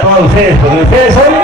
Todo ustedes, porque ustedes son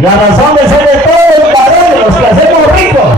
la razón de ser de todos los varones, los que hacemos ricos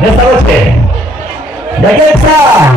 de esta noche. Y aquí está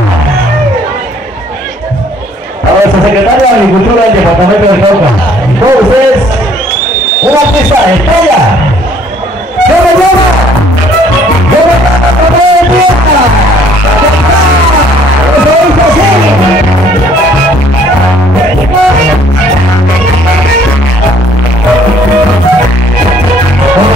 a nuestra secretaria de Agricultura del Departamento de Cauca. Y todos ustedes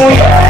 Yeah.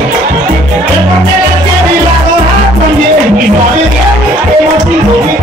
people.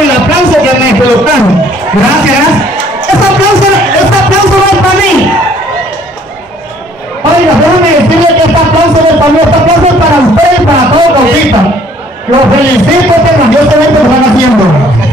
por el aplauso que me colocaron. Gracias. Este aplauso, este aplauso no es para mí. Oiga, déjame decirle que este aplauso no es para mí, este aplauso es para ustedes y para todos los Los felicito lo están haciendo.